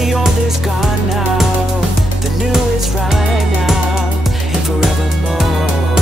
The old is gone now, the new is right now, and forevermore.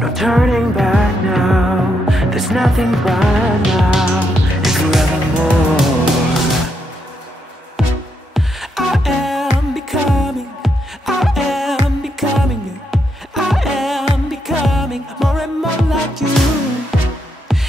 No turning back now, there's nothing but now, and forevermore. I am becoming, I am becoming, you, I am becoming more and more like you.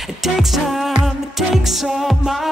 It takes time, it takes all my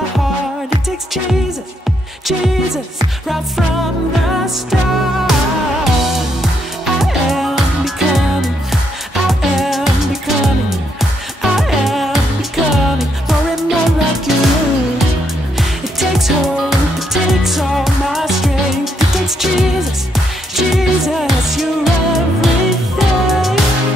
takes Jesus, Jesus, right from the start.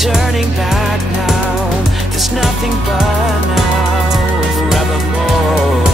Turning back now. There's nothing but now and forevermore.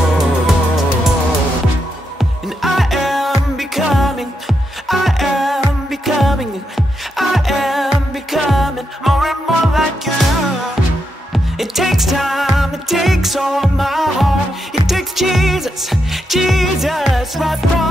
And I am becoming, I am becoming, I am becoming more and more like you. It takes time, it takes all my heart. It takes Jesus, Jesus, right from.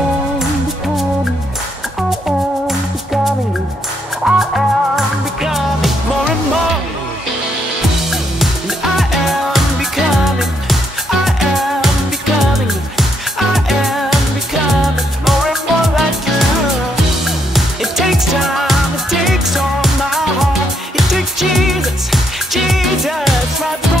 that.